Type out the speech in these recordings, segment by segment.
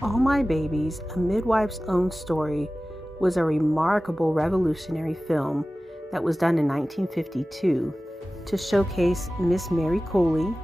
All My Babies, A Midwife's Own Story, was a remarkable revolutionary film that was done in 1952 to showcase Miss Mary Coley,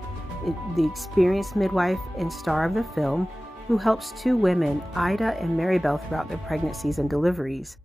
eh, the experienced midwife and star of the film, who helps two women, Ida and Maribel, throughout their pregnancies and deliveries.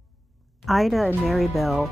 Ida and Maribel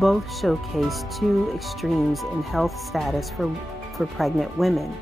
both showcase two extremes in health status for, for pregnant women.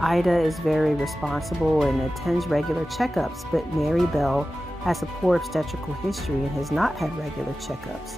Ida is very responsible and attends regular checkups, but Maribel has a poor obstetrical history and has not had regular checkups.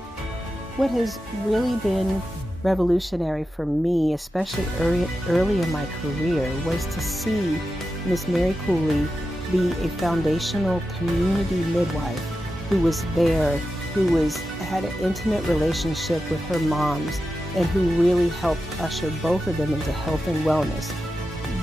What has really been revolutionary for me, especially early, early in my career, was to see Miss Mary Coley be a foundational community midwife who was there, who was had an intimate relationship with her moms, and who really helped usher both of them into health and wellness.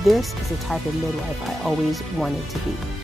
This is the type of midwife I always wanted to be.